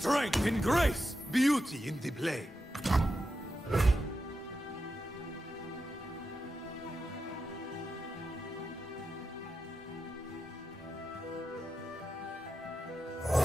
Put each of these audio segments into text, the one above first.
Strength in grace, beauty in the play.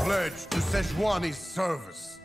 Pledge to Sejuani's service.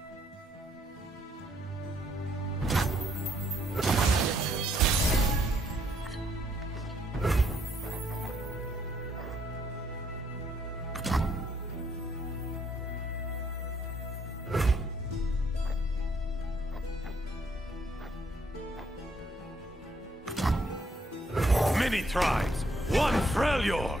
Many tribes, one Freljord!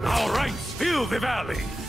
Our ranks fill the valley!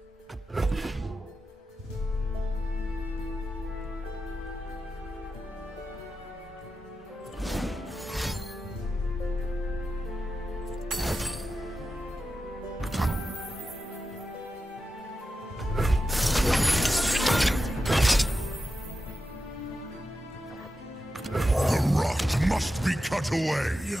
Must away.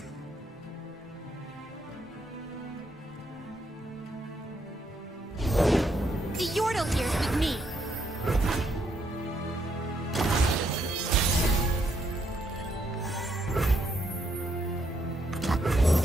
The Yordle here's with me.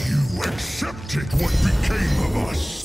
You accepted what became of us.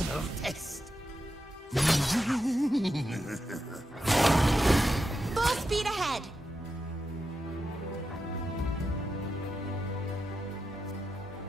Final test. Full speed ahead.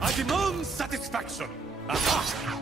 I demand satisfaction! Aha!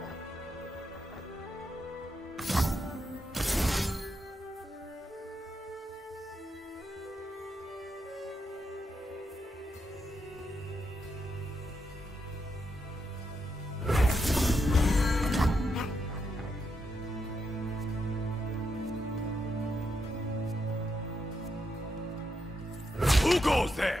Goes there?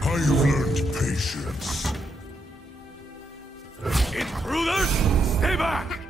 I have learned patience. Intruders, stay back!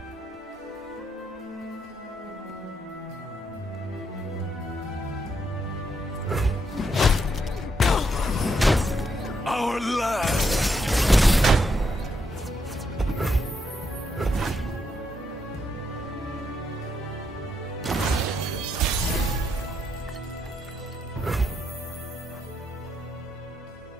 Our land!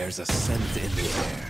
There's a scent in the air.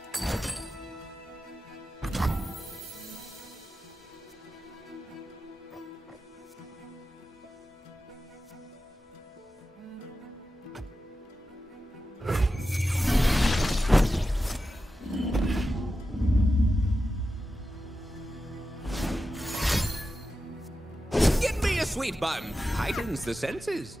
Sweet bun. Heightens the senses.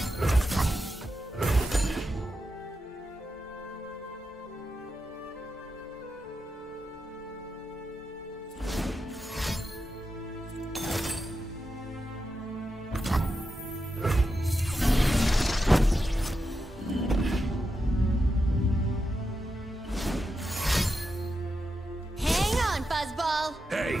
Target.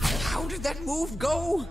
How did that move go?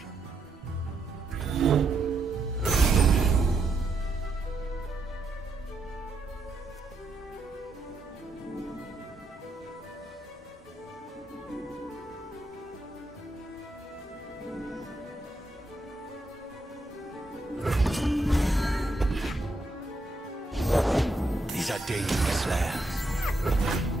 Are dangerous lands.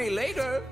Me later.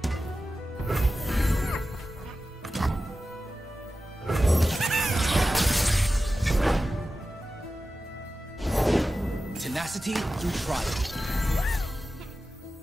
Tenacity through trial.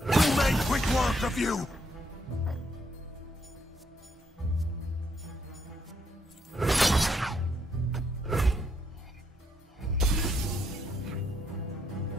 Who made quick work of you?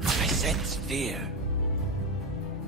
I sense fear.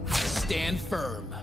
Stand firm.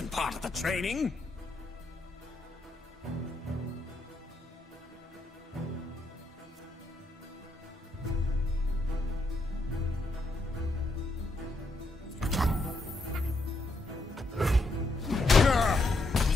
This isn't part of the training.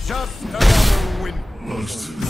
Just another win.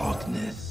Darkness.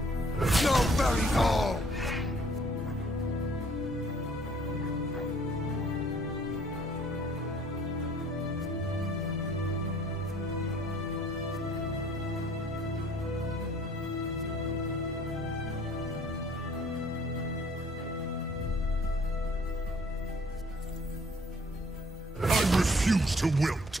Refuse to wilt.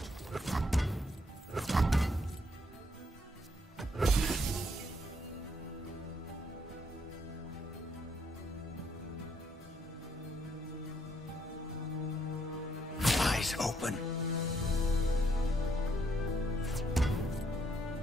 Eyes open.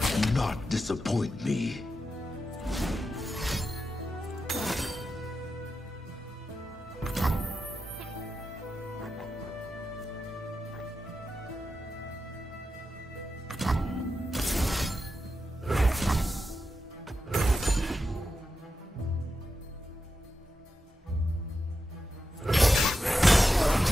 Do not disappoint me.